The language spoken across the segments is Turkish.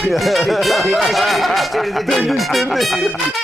Pekiştirdi.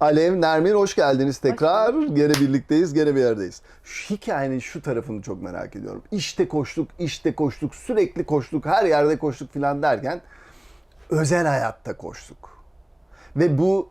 Alev, Nermin hoş geldiniz tekrar. Gene birlikteyiz, gene bir yerdeyiz. Şu hikayenin şu tarafını çok merak ediyorum. İşte koştuk, işte koştuk, sürekli koştuk, her yerde koştuk filan derken özel hayatta koştuk. Ve bu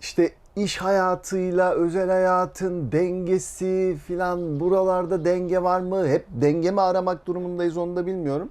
işte iş hayatıyla özel hayatın dengesi filan buralarda denge var mı? Hep denge mi aramak durumundayız onu da bilmiyorum.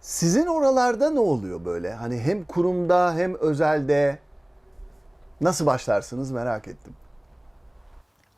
Sizin oralarda ne oluyor böyle? Hani hem kurumda hem özelde nasıl başlarsınız merak ettim.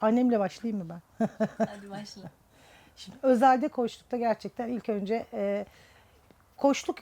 Annemle başlayayım mı ben? Hadi başla. Şimdi özelde koştukta gerçekten ilk önce e, koştuk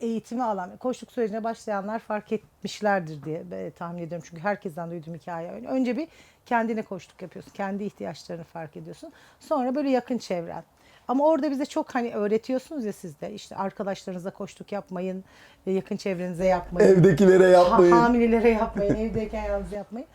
eğitimi alan, koştuk sürecine başlayanlar fark etmişlerdir diye tahmin ediyorum. Çünkü herkesten duyduğum hikaye öyle. Önce bir kendine koştuk yapıyorsun. Kendi ihtiyaçlarını fark ediyorsun. Sonra böyle yakın çevren. Ama orada bize çok hani öğretiyorsunuz ya siz de işte arkadaşlarınıza koştuk yapmayın, e, yakın çevrenize yapmayın. Evdekilere yapmayın. Ha, hamilelere yapmayın, evdeyken yalnız yapmayın.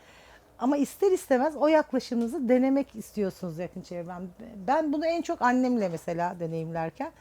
Ama ister istemez o yaklaşımınızı denemek istiyorsunuz yakın çevrem. Ben bunu en çok annemle mesela deneyimlerken.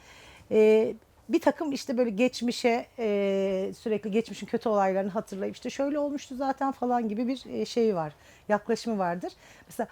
e, bir takım işte böyle geçmişe e, sürekli geçmişin kötü olaylarını hatırlayıp işte şöyle olmuştu zaten falan gibi bir e, şey var. Yaklaşımı vardır. Mesela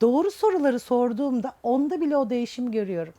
doğru soruları sorduğumda onda bile o değişimi görüyorum.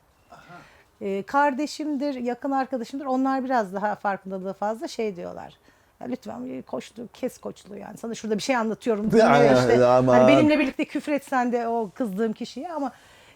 E, kardeşimdir, yakın arkadaşımdır. Onlar biraz daha farkındalığı fazla şey diyorlar. Ya lütfen koçlu, kes koçluğu yani. Sana şurada bir şey anlatıyorum. Ya, işte. aman. Hani benimle birlikte küfretsen de o kızdığım kişiye ama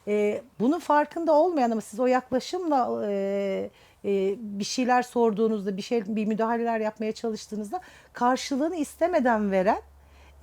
e, bunun farkında olmayan ama siz o yaklaşımla e, e, bir şeyler sorduğunuzda, bir şey bir müdahaleler yapmaya çalıştığınızda karşılığını istemeden veren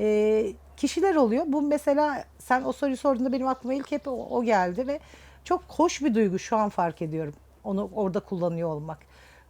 e, kişiler oluyor. Bu mesela sen o soruyu sorduğunda benim aklıma ilk hep o, o geldi ve çok hoş bir duygu şu an fark ediyorum. Onu orada kullanıyor olmak.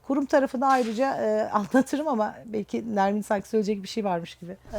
Kurum tarafını ayrıca e, anlatırım ama belki Nermin sanki söyleyecek bir şey varmış gibi. Ee,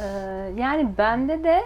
yani bende de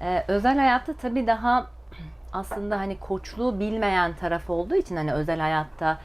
e, özel hayatta tabii daha aslında hani koçluğu bilmeyen taraf olduğu için hani özel hayatta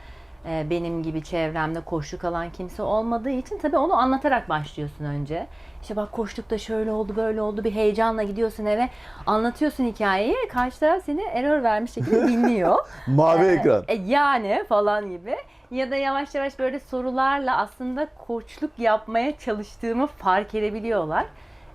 benim gibi çevremde koşluk alan kimse olmadığı için tabii onu anlatarak başlıyorsun önce. İşte bak koştukta şöyle oldu böyle oldu bir heyecanla gidiyorsun eve anlatıyorsun hikayeyi karşı taraf seni error vermiş şekilde dinliyor. Mavi Ee, ekran. e, yani falan gibi. Ya da yavaş yavaş böyle sorularla aslında koçluk yapmaya çalıştığımı fark edebiliyorlar.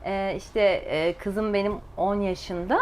Ee, işte e, kızım benim 10 yaşında.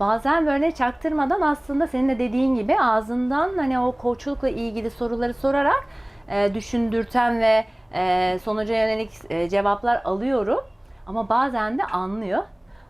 Bazen böyle çaktırmadan aslında senin de dediğin gibi ağzından hani o koçlukla ilgili soruları sorarak e, düşündürten ve e, sonuca yönelik e, cevaplar alıyorum. Ama bazen de anlıyor.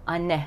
Anne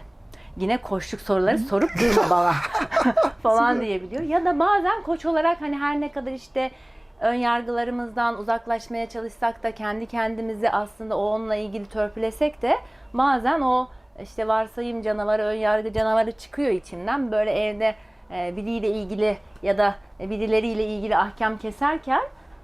yine koçluk soruları sorup durma bana falan diyebiliyor. Ya da bazen koç olarak hani her ne kadar işte ön yargılarımızdan uzaklaşmaya çalışsak da kendi kendimizi aslında o onunla ilgili törpülesek de bazen o işte varsayım canavarı, ön yargı canavarı çıkıyor içimden. Böyle evde e, biriyle ilgili ya da birileriyle ilgili ahkam keserken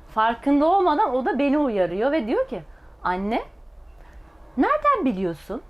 farkında olmadan o da beni uyarıyor ve diyor ki anne nereden biliyorsun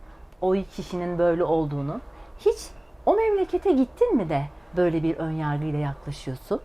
o kişinin böyle olduğunu? Hiç o memlekete gittin mi de böyle bir ön yargıyla yaklaşıyorsun?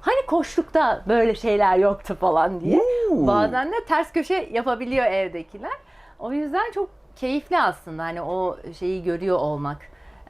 Hani koşlukta böyle şeyler yoktu falan diye. Oo. Bazen de ters köşe yapabiliyor evdekiler. O yüzden çok keyifli aslında hani o şeyi görüyor olmak.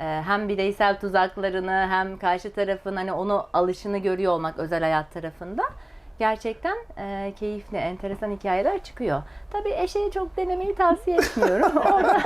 Ee, Hem bireysel tuzaklarını hem karşı tarafın hani onu alışını görüyor olmak özel hayat tarafında. Gerçekten e, keyifli, enteresan hikayeler çıkıyor. Tabii eşeği çok denemeyi tavsiye etmiyorum. orada,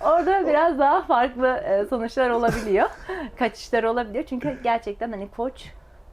orada biraz daha farklı e, sonuçlar olabiliyor. Kaçışlar olabiliyor. Çünkü gerçekten hani koç,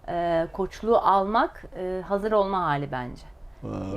e, koçluğu almak e, hazır olma hali bence.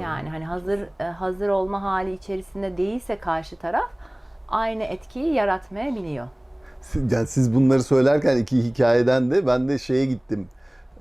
Yani hani hazır e, hazır olma hali içerisinde değilse karşı taraf aynı etkiyi yaratmayabiliyor. Yani siz bunları söylerken iki hikayeden de ben de şeye gittim.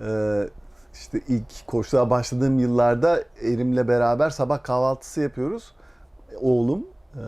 Ee, işte ilk koşuğa başladığım yıllarda erimle beraber sabah kahvaltısı yapıyoruz. Oğlum. Ee,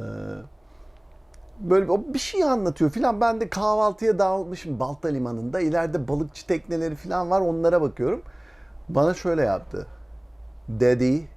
böyle o bir şey anlatıyor filan. Ben de kahvaltıya dağılmışım Balta Limanı'nda. İleride balıkçı tekneleri filan var onlara bakıyorum. Bana şöyle yaptı. Daddy,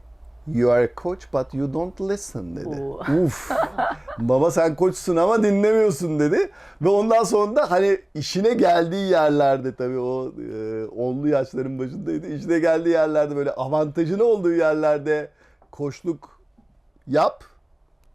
you are a coach but you don't listen dedi. Oo. Uf. Baba sen koçsun ama dinlemiyorsun dedi. Ve ondan sonra da hani işine geldiği yerlerde tabii o e, onlu yaşların başındaydı. İşine geldiği yerlerde böyle avantajını olduğu yerlerde koçluk yap.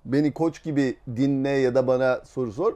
Beni koç gibi dinle ya da bana soru sor.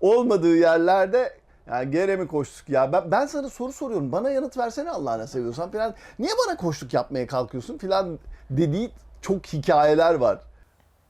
Olmadığı yerlerde Ya gene mi koştuk ya? Ben, ben sana soru soruyorum. Bana yanıt versene Allah'ına seviyorsan filan. Niye bana koçluk yapmaya kalkıyorsun filan dediği çok hikayeler var.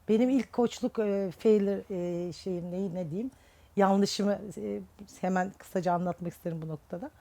Benim ilk koçluk e, failure e, şeyim neyi ne diyeyim yanlışımı e, hemen kısaca anlatmak isterim bu noktada.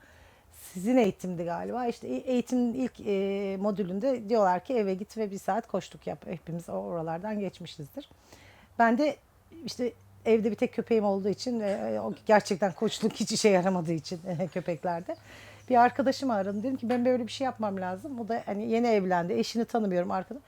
Sizin eğitimdi galiba. İşte e- eğitimin ilk e, modülünde diyorlar ki eve git ve bir saat koştuk yap. Hepimiz oralardan geçmişizdir. Ben de işte evde bir tek köpeğim olduğu için e, o gerçekten koçluk hiç işe yaramadığı için e, köpeklerde. Bir arkadaşımı aradım. Dedim ki ben böyle bir şey yapmam lazım. O da hani yeni evlendi. Eşini tanımıyorum arkada.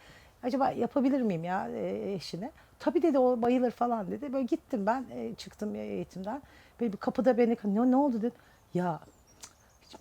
Acaba yapabilir miyim ya e, eşine? Tabii dedi o bayılır falan dedi. Böyle gittim ben e, çıktım eğitimden. Böyle bir kapıda beni ne, ne oldu dedim. Ya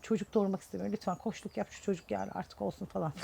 çocuk doğurmak istemiyorum. Lütfen koşluk yap şu çocuk yani artık olsun falan.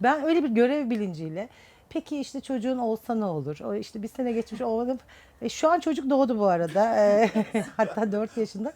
Ben öyle bir görev bilinciyle peki işte çocuğun olsa ne olur? O işte bir sene geçmiş olmadı. E, şu an çocuk doğdu bu arada. E, hatta 4 yaşında.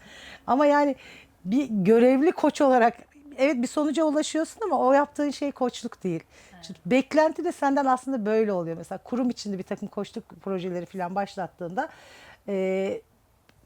Ama yani bir görevli koç olarak evet bir sonuca ulaşıyorsun ama o yaptığın şey koçluk değil. Çünkü beklenti de senden aslında böyle oluyor. Mesela kurum içinde bir takım koçluk projeleri falan başlattığında e,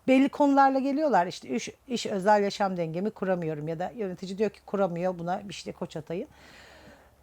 belli konularla geliyorlar. İşte iş, iş özel yaşam dengemi kuramıyorum ya da yönetici diyor ki kuramıyor buna işte koç atayın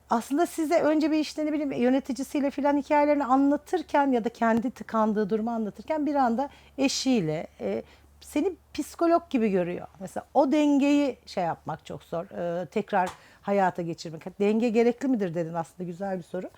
aslında size önce bir işte ne bileyim yöneticisiyle filan hikayelerini anlatırken ya da kendi tıkandığı durumu anlatırken bir anda eşiyle e, seni psikolog gibi görüyor. Mesela o dengeyi şey yapmak çok zor. E, tekrar hayata geçirmek. Denge gerekli midir dedin aslında güzel bir soru.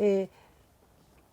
E,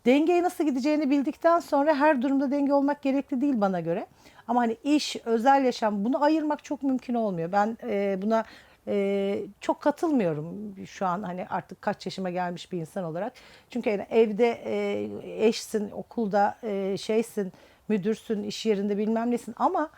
dengeye nasıl gideceğini bildikten sonra her durumda denge olmak gerekli değil bana göre. Ama hani iş, özel yaşam bunu ayırmak çok mümkün olmuyor. Ben e, buna e, çok katılmıyorum şu an hani artık kaç yaşıma gelmiş bir insan olarak. Çünkü yani evde e, eşsin, okulda e, şeysin, müdürsün, iş yerinde bilmem nesin ama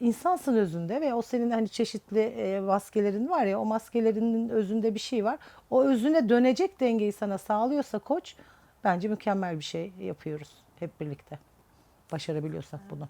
insansın özünde ve o senin hani çeşitli e, maskelerin var ya o maskelerinin özünde bir şey var. O özüne dönecek dengeyi sana sağlıyorsa koç bence mükemmel bir şey yapıyoruz hep birlikte. Başarabiliyorsak bunu.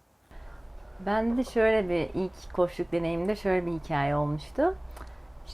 Ben de şöyle bir ilk koçluk deneyimde şöyle bir hikaye olmuştu.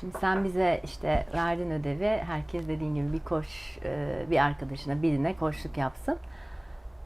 Şimdi sen bize işte verdin ödevi. Herkes dediğin gibi bir koş, e, bir arkadaşına, birine koçluk yapsın.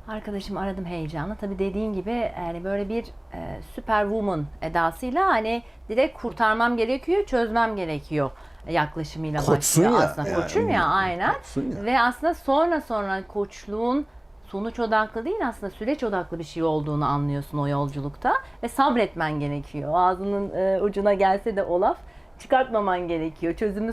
Arkadaşım aradım heyecanla. Tabii dediğin gibi yani böyle bir e, superwoman edasıyla hani direkt kurtarmam gerekiyor, çözmem gerekiyor yaklaşımıyla Koçsun başlıyor ya, aslında. yani. Koçum ya aynen. Ya. Ve aslında sonra sonra koçluğun sonuç odaklı değil aslında süreç odaklı bir şey olduğunu anlıyorsun o yolculukta ve sabretmen gerekiyor. Ağzının e, ucuna gelse de o laf çıkartmaman gerekiyor. Çözümü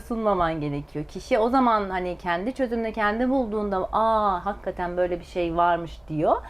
sunmaman gerekiyor. Kişi o zaman hani kendi çözümünü kendi bulduğunda aa hakikaten böyle bir şey varmış diyor.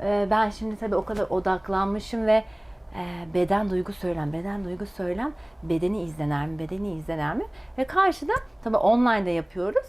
E, ben şimdi tabii o kadar odaklanmışım ve e, beden duygu söylem, beden duygu söylem, bedeni izlener mi, bedeni izlener mi? Ve karşıda tabii online'da yapıyoruz.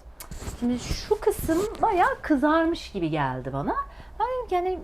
Şimdi şu kısım bayağı kızarmış gibi geldi bana. Ben dedim ki hani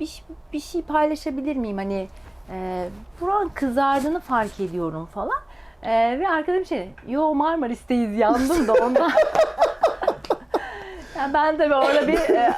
bir, bir şey paylaşabilir miyim? Hani e, buranın kızardığını fark ediyorum falan. E, ve arkadaşım şey, yo Marmaris'teyiz yandım da ondan. yani ben tabii orada bir e,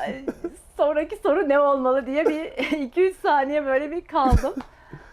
sonraki soru ne olmalı diye bir 2-3 saniye böyle bir kaldım.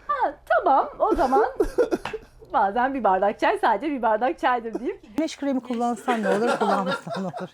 Ha, tamam o zaman bazen bir bardak çay sadece bir bardak çaydır deyip Güneş kremi kullansan ne olur, kullanmasan ne olur.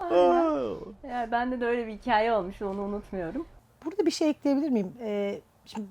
Aa. Yani bende de öyle bir hikaye olmuş onu unutmuyorum. Burada bir şey ekleyebilir miyim? Ee, şimdi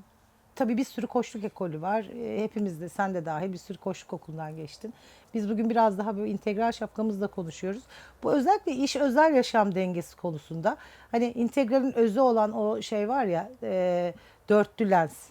tabii bir sürü koçluk ekolü var. Ee, hepimiz de sen de dahil bir sürü koçluk okulundan geçtin. Biz bugün biraz daha böyle integral şapkamızla konuşuyoruz. Bu özellikle iş özel yaşam dengesi konusunda. Hani integralin özü olan o şey var ya e, dörtlü lens.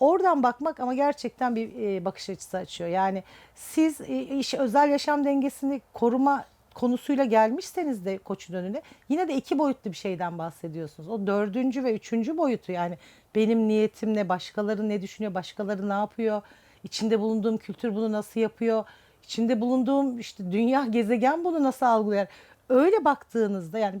Oradan bakmak ama gerçekten bir e, bakış açısı açıyor. Yani siz e, iş özel yaşam dengesini koruma konusuyla gelmişseniz de koçun önüne yine de iki boyutlu bir şeyden bahsediyorsunuz. O dördüncü ve üçüncü boyutu yani benim niyetim ne, başkaları ne düşünüyor, başkaları ne yapıyor, içinde bulunduğum kültür bunu nasıl yapıyor, içinde bulunduğum işte dünya, gezegen bunu nasıl algılıyor. Öyle baktığınızda yani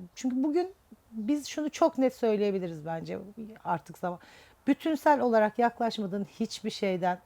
çünkü bugün biz şunu çok net söyleyebiliriz bence artık zaman. Bütünsel olarak yaklaşmadığın hiçbir şeyden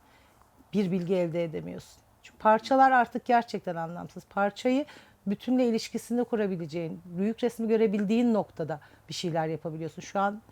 bir bilgi elde edemiyorsun. Çünkü parçalar artık gerçekten anlamsız. Parçayı bütünle ilişkisini kurabileceğin, büyük resmi görebildiğin noktada bir şeyler yapabiliyorsun. Şu an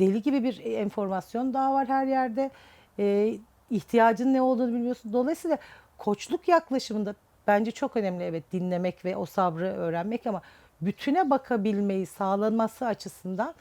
deli gibi bir enformasyon daha var her yerde. Ee, ihtiyacın ne olduğunu bilmiyorsun. Dolayısıyla koçluk yaklaşımında bence çok önemli evet dinlemek ve o sabrı öğrenmek ama bütüne bakabilmeyi sağlaması açısından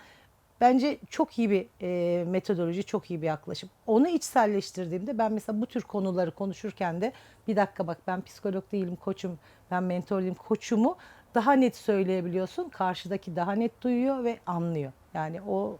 bence çok iyi bir e, metodoloji, çok iyi bir yaklaşım. Onu içselleştirdiğimde ben mesela bu tür konuları konuşurken de bir dakika bak ben psikolog değilim koçum, ben mentor koçumu daha net söyleyebiliyorsun. Karşıdaki daha net duyuyor ve anlıyor. Yani o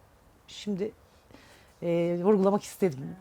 şimdi e, vurgulamak istedim.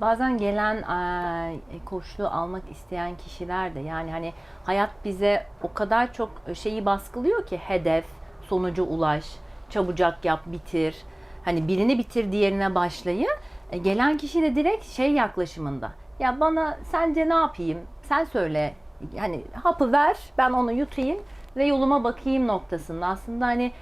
Bazen gelen eee, koçluğu almak isteyen kişiler de yani hani hayat bize o kadar çok şeyi baskılıyor ki hedef, sonuca ulaş, çabucak yap, bitir. Hani birini bitir diğerine başlayı. E, gelen kişi de direkt şey yaklaşımında. Ya bana sence ne yapayım? Sen söyle. Hani hapı ver, ben onu yutayım ve yoluma bakayım noktasında. Aslında hani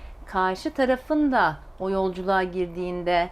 karşı tarafın da o yolculuğa girdiğinde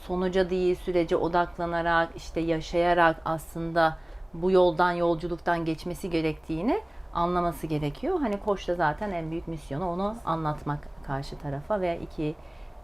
sonuca değil sürece odaklanarak işte yaşayarak aslında bu yoldan yolculuktan geçmesi gerektiğini anlaması gerekiyor. Hani koç da zaten en büyük misyonu onu anlatmak karşı tarafa ve iki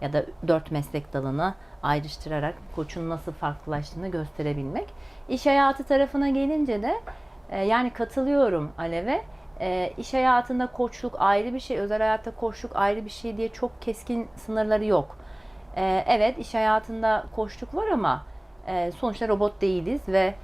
ya da dört meslek dalını ayrıştırarak koçun nasıl farklılaştığını gösterebilmek. İş hayatı tarafına gelince de e, yani katılıyorum Alev'e. E, iş hayatında koçluk ayrı bir şey, özel hayatta koçluk ayrı bir şey diye çok keskin sınırları yok. Ee, evet iş hayatında koştuk var ama e, sonuçta robot değiliz ve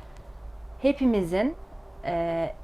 hepimizin e,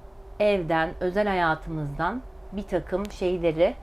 evden, özel hayatımızdan bir takım şeyleri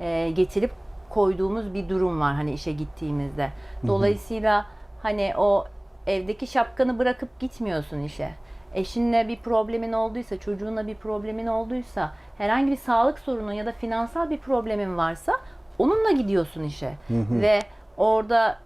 e, getirip koyduğumuz bir durum var hani işe gittiğimizde. Dolayısıyla hani o evdeki şapkanı bırakıp gitmiyorsun işe. Eşinle bir problemin olduysa, çocuğunla bir problemin olduysa, herhangi bir sağlık sorunu ya da finansal bir problemin varsa onunla gidiyorsun işe. Ve orada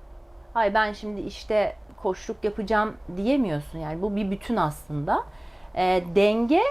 hay ben şimdi işte koşluk yapacağım diyemiyorsun. Yani bu bir bütün aslında. Ee, denge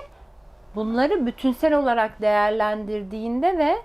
bunları bütünsel olarak değerlendirdiğinde ve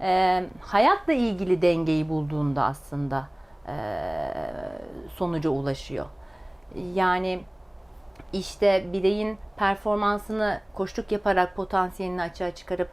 e, hayatla ilgili dengeyi bulduğunda aslında e, sonuca ulaşıyor. Yani işte bireyin performansını koşluk yaparak potansiyelini açığa çıkarıp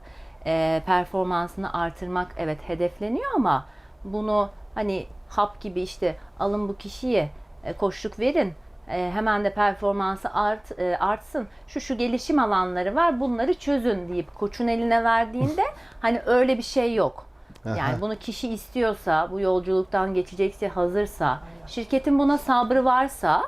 e, performansını artırmak evet hedefleniyor ama bunu hani hap gibi işte alın bu kişiye e, koşluk verin e, hemen de performansı art e, artsın. Şu şu gelişim alanları var. Bunları çözün deyip koçun eline verdiğinde hani öyle bir şey yok. Yani bunu kişi istiyorsa, bu yolculuktan geçecekse, hazırsa, şirketin buna sabrı varsa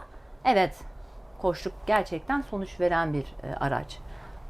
evet koçluk gerçekten sonuç veren bir e, araç.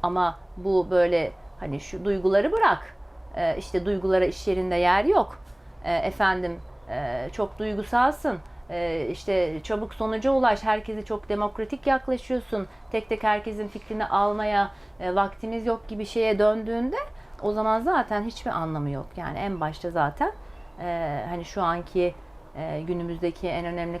Ama bu böyle hani şu duyguları bırak. E, işte duygulara iş yerinde yer yok. E, efendim e, çok duygusalsın. E, işte çabuk sonuca ulaş. Herkese çok demokratik yaklaşıyorsun. Tek tek herkesin fikrini almaya e, vaktimiz yok gibi şeye döndüğünde o zaman zaten hiçbir anlamı yok. Yani en başta zaten e, hani şu anki e, günümüzdeki en önemli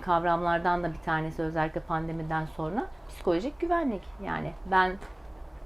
kavramlardan da bir tanesi özellikle pandemiden sonra psikolojik güvenlik. Yani ben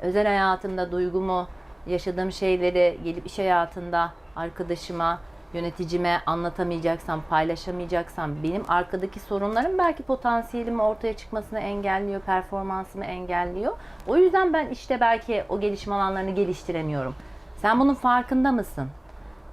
özel hayatımda duygumu, yaşadığım şeyleri gelip iş hayatında arkadaşıma, yöneticime anlatamayacaksam, paylaşamayacaksam, benim arkadaki sorunlarım belki potansiyelimi ortaya çıkmasını engelliyor, performansımı engelliyor. O yüzden ben işte belki o gelişim alanlarını geliştiremiyorum. Sen bunun farkında mısın?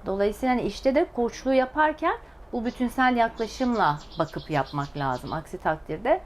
Dolayısıyla hani işte de koçluğu yaparken bu bütünsel yaklaşımla bakıp yapmak lazım. Aksi takdirde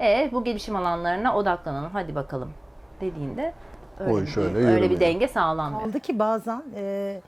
e, bu gelişim alanlarına odaklanalım hadi bakalım dediğinde öyle, O bir, öyle bir denge sağlanmıyor. Kaldı ki bazen e,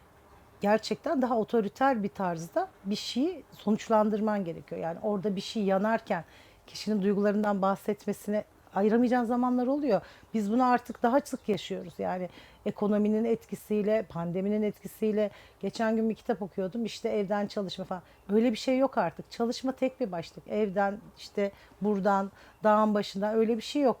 gerçekten daha otoriter bir tarzda bir şeyi sonuçlandırman gerekiyor. Yani orada bir şey yanarken kişinin duygularından bahsetmesine ayıramayacağın zamanlar oluyor. Biz bunu artık daha sık yaşıyoruz. Yani ekonominin etkisiyle, pandeminin etkisiyle. Geçen gün bir kitap okuyordum. İşte evden çalışma falan. Öyle bir şey yok artık. Çalışma tek bir başlık. Evden, işte buradan, dağın başından öyle bir şey yok.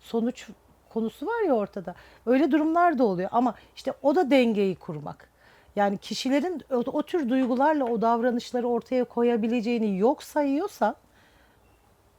Sonuç konusu var ya ortada. Öyle durumlar da oluyor ama işte o da dengeyi kurmak. Yani kişilerin o, o tür duygularla o davranışları ortaya koyabileceğini yok sayıyorsan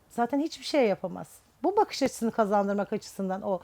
zaten hiçbir şey yapamaz. Bu bakış açısını kazandırmak açısından o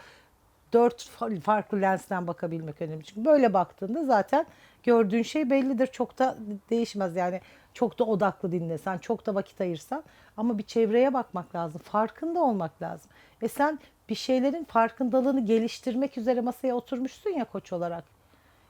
dört fa- farklı lensten bakabilmek önemli. Çünkü böyle baktığında zaten gördüğün şey bellidir. Çok da değişmez yani. Çok da odaklı dinlesen, çok da vakit ayırsan. Ama bir çevreye bakmak lazım. Farkında olmak lazım. E sen bir şeylerin farkındalığını geliştirmek üzere masaya oturmuşsun ya koç olarak.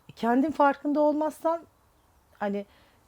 E kendin farkında olmazsan hani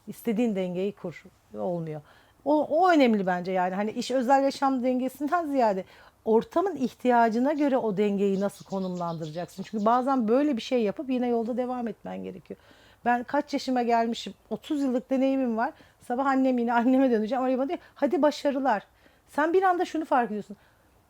istediğin dengeyi kur olmuyor. O, o önemli bence yani hani iş özel yaşam dengesinden ziyade ortamın ihtiyacına göre o dengeyi nasıl konumlandıracaksın. Çünkü bazen böyle bir şey yapıp yine yolda devam etmen gerekiyor. Ben kaç yaşıma gelmişim 30 yıllık deneyimim var. Sabah annem yine anneme döneceğim. Bana diyor hadi başarılar. Sen bir anda şunu fark ediyorsun.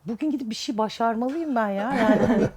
Bugün gidip bir şey başarmalıyım ben ya. Yani hani,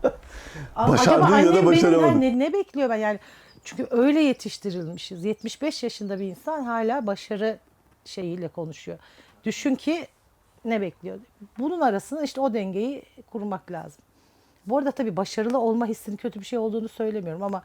Başardın acaba ya da annem başaramadın. benimden ne, ne bekliyor ben yani. Çünkü öyle yetiştirilmişiz. 75 yaşında bir insan hala başarı şeyiyle konuşuyor. Düşün ki ne bekliyor? Bunun arasında işte o dengeyi kurmak lazım. Bu arada tabii başarılı olma hissinin kötü bir şey olduğunu söylemiyorum ama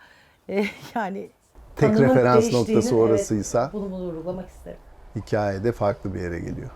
e, yani Tek referans noktası orasıysa evet, bunu, bunu vurgulamak isterim. hikayede farklı bir yere geliyor.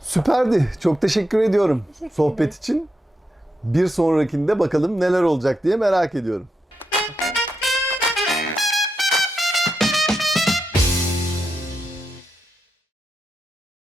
Süperdi. Çok teşekkür ediyorum Teşekkür sohbet ederim. için. Bir sonrakinde bakalım neler olacak diye merak ediyorum.